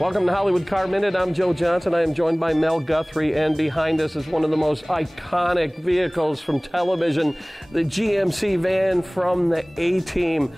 Welcome to Hollywood Car Minute. I'm Joe Johnson. I am joined by Mel Guthrie, and behind us is one of the most iconic vehicles from television, the GMC van from the A Team.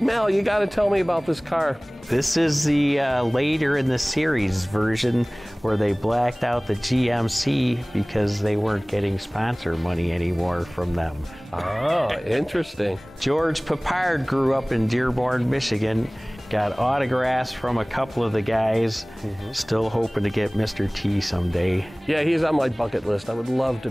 Mel, you got to tell me about this car. This is the uh, later in the series version where they blacked out the GMC because they weren't getting sponsor money anymore from them. Oh, interesting. George Peppard grew up in Dearborn, Michigan. Got autographs from a couple of the guys. Mm-hmm. Still hoping to get Mr. T someday. Yeah, he's on my bucket list. I would love to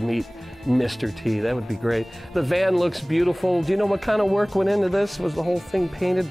meet Mr. T. That would be great. The van looks beautiful. Do you know what kind of work went into this? Was the whole thing painted?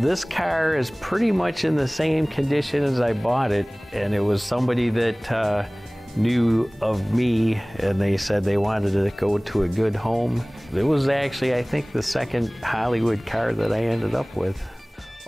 This car is pretty much in the same condition as I bought it, and it was somebody that uh, knew of me, and they said they wanted to go to a good home. It was actually, I think, the second Hollywood car that I ended up with.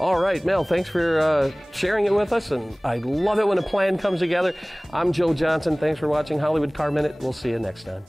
All right, Mel, thanks for uh, sharing it with us. And I love it when a plan comes together. I'm Joe Johnson. Thanks for watching Hollywood Car Minute. We'll see you next time.